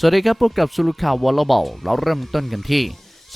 สวัสดีครับพบกับสุลุข่าววอลเลย์บอลเราเริ่มต้นกันที่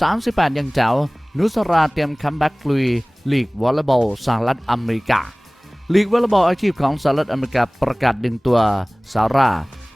38 ยังเจ้านุสราเตรียมคัมแบ็กลุยลีกวอลเลย์บอลสหรัฐอเมริกาลีกวอลเลย์บอลอาชีพของสหรัฐอเมริกาประกาศดึงตัวซาร่า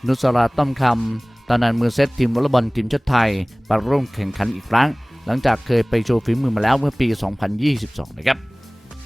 นุสราต้อมคำตอนนั้นมือเซตทีมวอลเลย์บอลทีมชาติไทยไปร่วมแข่งขันอีกครั้ง หลังจากเคยไปโชว์ฝีมือมาแล้วเมื่อปี 2022 นะครับ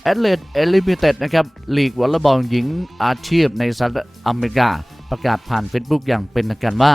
แอตเลตเอลิมิเต็ดนะครับลีกวอลเลย์บอลหญิงอาชีพในสหรัฐอเมริกา ประกาศผ่าน Facebook อย่างเป็นทางการว่า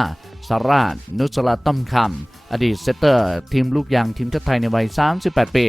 ซาร่านุสลาต้อมคำอดีตเซตเตอร์ ทีมลูกยางทีมชาติไทยในวัย 38 ปี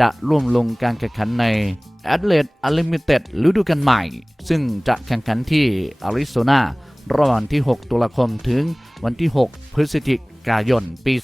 จะร่วมลงการแข่งขันใน a t h l e t Unlimited ฤดูกาลใหม่ ซึ่งจะแข่งขันที่อาริโซนาระหว่างที่ 6 ตุลาคมถึงวันที่ 6 พฤศจิกายน ปี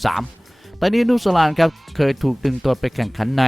2023 ตอนนี้นุสลานครับเคยถูกดึงตัวไปแข่งขันใน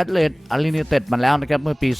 a t h l e t Unlimited มาแล้วนะครับเมื่อปี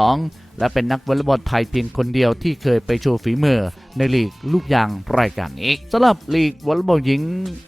2022 และเป็นนักวอลเลย์บอลไทยเพียงคนเดียวที่เคยไปโชว์ฝีมือในลีกลูกยางรายการนี้สำหรับลีกวอลเลย์บอลหญิง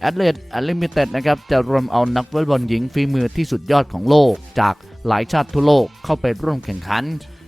a t h l e t Unlimited นะครับจะรวมเอานักวอลเลย์บอลหญิงฝีมือที่สุดยอดของโลก จากหลายชาติทั่วโลกเข้าไปร่วมแข่งขัน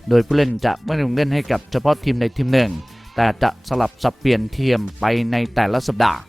โดยผู้เล่นจะไม่ลงเล่นให้กับเฉพาะทีมในทีมหนึ่ง แต่จะสลับสับเปลี่ยนทีมไปในแต่ละสัปดาห์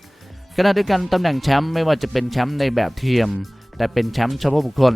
ขณะเดียวกันตำแหน่งแชมป์ไม่ว่าจะเป็นแชมป์ในแบบเทียม แต่เป็นแชมป์เฉพาะบุคคล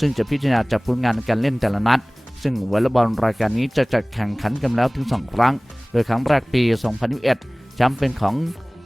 ซึ่งจะพิจารณาจากผลงานการเล่นแต่ละนัด ซึ่งวอลเลย์บอลรายการนี้จะจัดแข่งขันกันแล้วถึง 2 ครั้ง โดยครั้งแรกปี 2021 แชมป์เป็นของ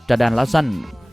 จาแดนลัสซัน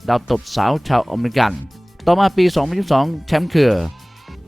ดาวตบสาวชาวอเมริกัน ต่อมาปี 2022 แชมป์คือ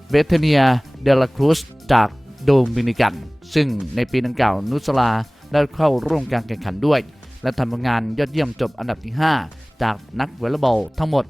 เวเทเนียเดลาครูสจากโดมินิกัน ซึ่งในปีดังกล่าวนุสลาได้เข้าร่วมการแข่งขันด้วย และทำผลงานยอดเยี่ยมจบอันดับที่ 5 จากนักวอลเลย์บอลทั้งหมด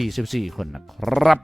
44 คนนะครับ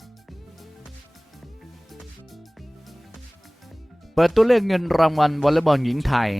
เปิดตัวเลขเงินรางวัลวอลเลย์บอลหญิงไทย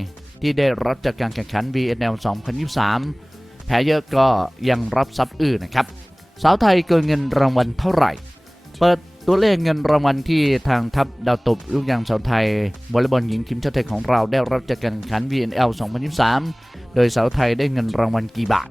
ที่ได้รับจากการแข่งขัน VNL 2023 แพ้เยอะก็ยังรับทรัพย์อื่นนะครับ สาวไทยเกินเงินรางวัลเท่าไหร่ เปิดตัวเลขเงินรางวัลที่ทางทัพดาวตบลูกยางสาวไทยวอลเลย์บอลหญิงทีมชาติไทยของเราได้รับจากการแข่งขัน VNL 2023 โดยสาวไทยได้เงินรางวัลกี่บาท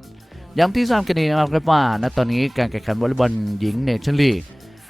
อย่างที่ทราบกันดีนะครับว่า ณ ตอนนี้การแข่งขันวอลเลย์บอลหญิงเนชั่นลีก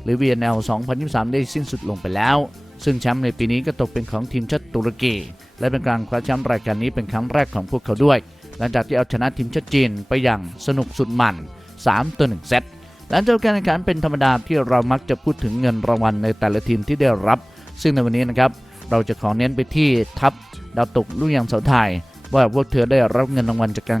หรือ VNL 2023 ได้สิ้นสุดลงไปแล้ว ซึ่งแชมป์ในปีนี้ก็ตกเป็นของทีมชาติตุรกี และเป็นการคว้าแชมป์รายการนี้เป็นครั้งแรกของพวกเขาด้วย หลังจากที่เอาชนะทีมชาติจีนไปอย่างสนุกสุดมัน 3 ต่อ 1 เซต หลังจากการแข่งขันเป็นธรรมดาที่เรามักจะพูดถึงเงินรางวัลในแต่ละทีมที่ได้รับ ซึ่งในวันนี้นะครับ เราจะขอเน้นไปที่ทัพดาวตกลูกยางเสาไทย ว่าพวกเธอได้รับเงินรางวัลจากการแ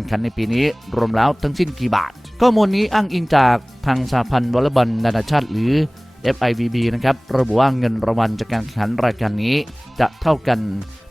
ข่งขันในปีนี้ รวมแล้วทั้งสิ้นกี่บาท ข้อมูลนี้อ้างอิงจากทางสหพันธ์วอลเลย์บอลนานาชาติหรือ FIVB นะครับระบุว่าเงินรางวัลจากการแข่งขันรายการนี้ จะเท่ากัน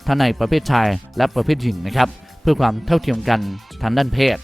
ทั้งในประเภทชายและประเภทหญิงนะครับ เพื่อความเท่าเทียมกันทางด้านเพศ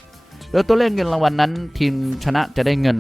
โดยตัวเลขเงินรางวัลนั้น ทีมชนะจะได้เงิน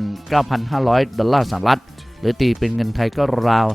9,500 ดอลลาร์สหรัฐ หรือตีเป็นเงินไทยก็ราว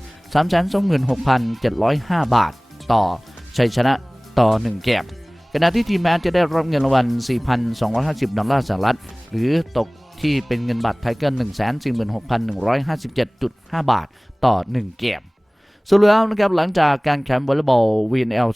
326,705 บาท ต่อชัยชนะต่อ1เกม ขณะที่ทีมแมนจะได้รับเงินรางวัล 4,250 ดอลลาร์สหรัฐ หรือตกที่เป็นเงินบาทไทยก็146,157.5 บาทต่อ 1 เกมสรุปแล้วนะครับหลังจากการแข่งวอลเลย์บอล VNL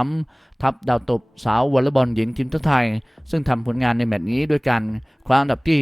2003ทัพดาวตบสาววอลเลย์บอลหญิงทีมชาติไทย ซึ่งทำผลงานในแมตช์นี้ด้วยการคว้าอันดับที่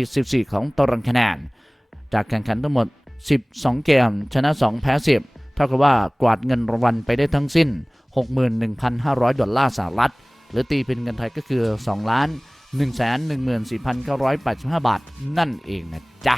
14 ของตารางคะแนน จากการแข่งขันทั้งหมด 12 เกม ชนะ 2 แพ้ 10 เท่ากับว่ากวาดเงินรางวัลไปได้ทั้งสิ้น 61,500 ดอลลาร์สหรัฐ หรือตีเป็นเงินไทยก็คือ2ล้าน114,985 บาท นั่นเองนะจ๊ะ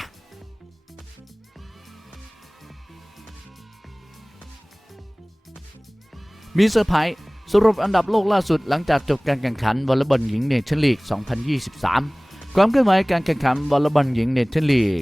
มีเซอร์ไพรส์สรุปอันดับโลกล่าสุดหลังจากจบการแข่งขันวอลเลย์บอลหญิงเนชั่นลีก 2023 ความเคลื่อนไหวการแข่งขันวอลเลย์บอลหญิงเนชั่นลีก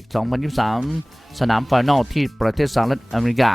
2023 สนามไฟนอลที่ประเทศสหรัฐอเมริกา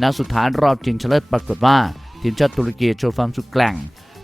นัดสุดท้ายรอบชิงชนะเลิศปรากฏว่า ทีมชาติตุรกีโชว์ฟอร์มสุดแกร่ง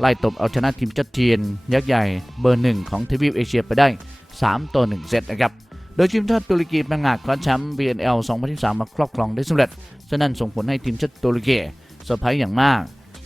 ไล่ตบเอาชนะทีมชาติจีนยักษ์ใหญ่เบอร์หนึ่งของทวีปเอเชียไปได้ 3 ต่อ 1 เซตนะครับ โดยทีมชาติตุรกีประงาดคว้าแชมป์ VNL 2023 มาครอบครองได้สำเร็จฉะนั้นส่งผลให้ทีมชาติตุรกีเซอร์ไพรส์อย่างมาก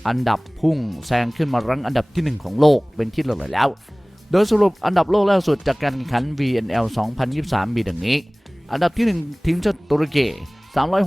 อันดับพุ่งแซงขึ้นมารั้งอันดับที่ 1 ของโลกเป็นที่เรียบร้อยแล้ว โดยสรุปอันดับโลกล่าสุดจากการแข่งขัน VNL 2023 มีดังนี้ อันดับที่ 1 ทีมชาติตุรกี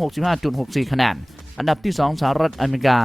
365.64 คะแนน อันดับที่ 2 สหรัฐอเมริกา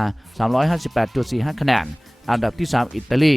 358.45 คะแนน อันดับที่ 3 อิตาลี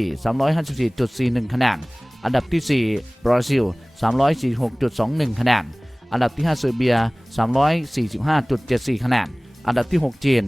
354.41 คะแนน อันดับที่ 4 บราซิล 346.21 คะแนน อันดับที่ 5 เซอร์เบีย 345.74 คะแนน อันดับที่ 6 จีน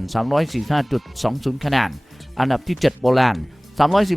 345.20 คะแนน อันดับที่ 7 โปแลนด์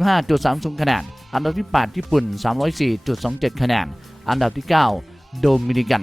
315.30 คะแนน อันดับที่ 8 ญี่ปุ่น 304.27 คะแนน อันดับที่ 9 โดมินิกัน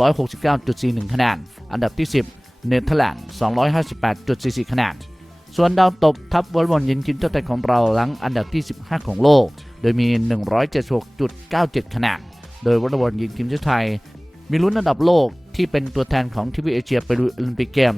269.41 คะแนน อันดับที่ 10 เนเธอร์แลนด์ 258.44 คะแนน ส่วนดาวตบทัพวอลเลย์บอลหญิงทีมชาติไทยของเราหลังอันดับที่ 15 ของโลก โดยมี 176.97 คะแนน โดยวอลเลย์บอลหญิงทีมชาติไทย มีลุ้นอันดับโลกที่เป็นตัวแทนของทวีปเอเชียไปลุยโอลิมปิกเกม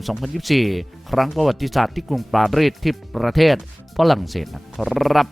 2024 ครั้งประวัติศาสตร์ที่กรุงปารีสที่ประเทศฝรั่งเศสนะครับ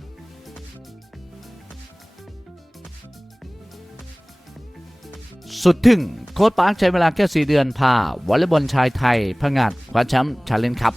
สุดทึ่งโค้ชปาร์คใช้เวลาแค่ 4 เดือนพาวอลเลย์บอลชายไทยพงาดคว้าแชมป์ชาเลนจ์คัพ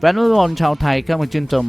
แฟนวอลเลย์บอลชาวไทยเข้ามาชื่นชม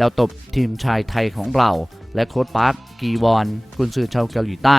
ดาวตบทีมชายไทยของเรา และโค้ชปาร์คกีวอนกุนซือชาวเกาหลีใต้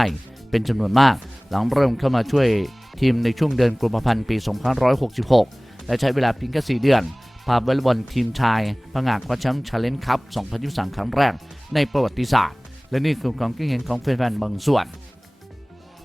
เป็นจำนวนมาก หลังเริ่มเข้ามาช่วยทีมในช่วงเดือนกุมภาพันธ์ปี2566 และใช้เวลาเพียงแค่4เดือน พาวอลเลย์บอลทีมชายพงาดคว้าแชมป์ชาเลนจ์คัพ 2023 ครั้งแรกในประวัติศาสตร์ และนี่คือความคิดเห็นของแฟนๆบางส่วน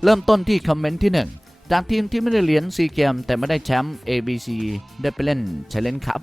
เริ่มต้นที่คอมเมนต์ที่ 1 จากทีมที่ไม่ได้เหรียญซีเกมแต่ไม่ได้แชมป์ ABC ได้ไปเล่น Challenge Cup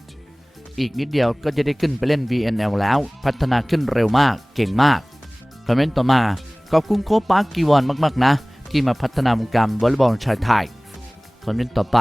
อีกนิดเดียวก็จะได้ขึ้นไปเล่น VNL แล้ว พัฒนาขึ้นเร็วมากเก่งมาก คอมเมนต์ต่อมาขอบคุณโค้ชปาร์คกีวอนมากๆนะ ที่มาพัฒนาวงการวอลเลย์บอลชายไทย คอมเมนต์ต่อไป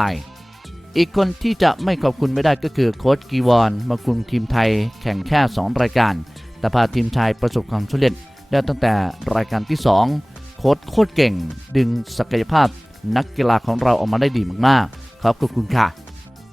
อีกคนที่จะไม่ขอบคุณไม่ได้ก็คือโค้ชกีวอนมาคุมทีมไทยแข่งแค่ 2 รายการ แต่พาทีมชายประสบความสำเร็จได้ตั้งแต่รายการที่ 2 โค้ชโคตรเก่ง ดึงศักยภาพนักกีฬาของเราออกมาได้ดีมากๆขอบคุณค่ะ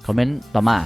คอมเมนต์ต่อมา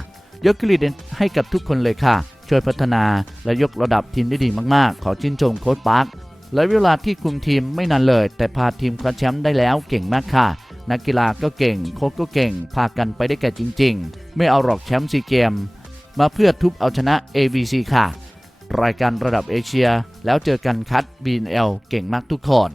ยกเครดิตให้กับทุกคนเลยค่ะ ช่วยพัฒนาและยกระดับทีมได้ดีมากๆ ขอชื่นชมโค้ชปาร์คและเวลาที่คุมทีมไม่นานเลย แต่พาทีมคว้าแชมป์ได้แล้วเก่งมากค่ะ นักกีฬาก็เก่ง โค้ชก็เก่ง พากันไปได้แก่จริง ๆ ไม่เอาหรอกแชมป์ซีเกม มาเพื่อทุบเอาชนะ ABC ค่ะ รายการระดับเอเชีย แล้วเจอกันคัด BNL เก่งมากทุกคน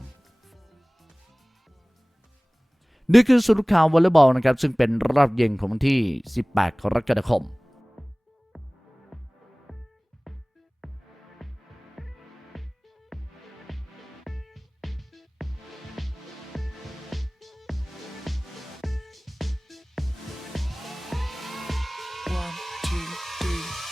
นี่คือสรุปข่าววอลเลย์บอลนะครับซึ่งเป็นรอบเย็นของวันที่ 18 กรกฎาคม